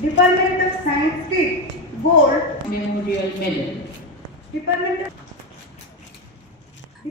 Department of Sanskrit Gold, Memorial Medal. Department of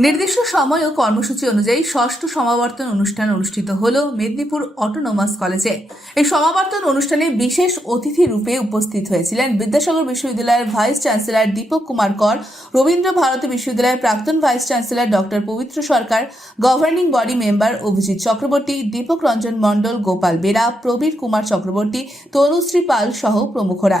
নির্দিষ্ট সময় ও কর্মসূচি অনুযায়ী ষষ্ঠ সমাবর্তন অনুষ্ঠান অনুষ্ঠিত হল মেদিনীপুর অটোনোমাস কলেজে। এই সমাবর্তন অনুষ্ঠানে বিশেষ অতিথি রূপে উপস্থিত হয়েছিলেন বিদ্যাসাগর বিশ্ববিদ্যালয়ের ভাইস চ্যান্সেলর দীপক কুমার কর, রবীন্দ্র ভারতী বিশ্ববিদ্যালয়ের প্রাক্তন vice chancellor doctor Pabitra Sarkar, governing body member Abhijit Chakraborty, Dipak Ranjan Mondal, Gopal Bera, Prabir Kumar Chakraborty, Tanushree Pal সহ প্রমুখরা।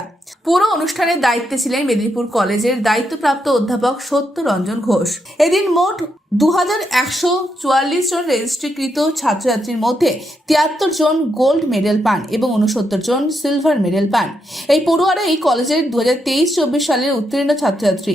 পুরো অনুষ্ঠানের দায়িত্বে ছিলেন মেদিনীপুর কলেজের দায়িত্বপ্রাপ্ত অধ্যাপক সত্য রঞ্জন ঘোষ। এদিন মোট দু হাজার একশো চুয়াল্লিশ জন রেজিস্ট্রিকৃত ছাত্রছাত্রীর মধ্যে তিয়াত্তর জন গোল্ড মেডেল পান এবং উনসত্তর জন সিলভার মেডেল পান। এই পড়ুয়ারা এই কলেজের দু হাজার তেইশ চব্বিশ সালের উত্তীর্ণ ছাত্রছাত্রী।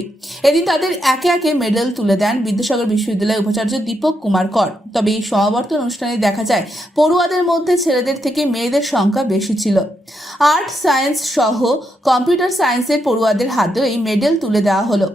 এদিন তাদের একে একে মেডেল তুলে দেন বিদ্যাসাগর বিশ্ববিদ্যালয়ের উপাচার্য দীপক কুমার কর। তবে এই সমাবর্তন অনুষ্ঠানে দেখা যায়, পড়ুয়াদের মধ্যে ছেলেদের থেকে মেয়েদের সংখ্যা বেশি ছিল। আর্ট সায়েন্স সহ কম্পিউটার সায়েন্সের পড়ুয়াদের হাতেও এই মেডেল তুলে দেওয়া হলো।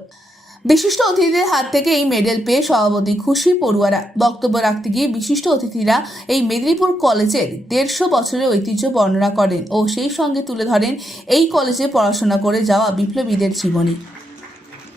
বিশিষ্ট অতিথিদের হাত থেকে এই মেডেল পেয়ে সভাপতি খুশি পড়ুয়ারা বক্তব্য রাখতে গিয়ে বিশিষ্ট অতিথিরা এই মেদিনীপুর কলেজের দেড়শো বছরের ঐতিহ্য বর্ণনা করেন ও সেই সঙ্গে তুলে ধরেন এই কলেজে পড়াশোনা করে যাওয়া বিপ্লবীদের জীবনী।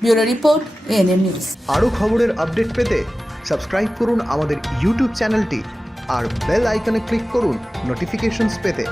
Bureau report, ANM news. আরও খবরের আপডেট পেতে সাবস্ক্রাইব করুন আমাদের ইউটিউব চ্যানেলটি আর বেল আইকনে ক্লিক করুন নোটিফিকেশনস পেতে।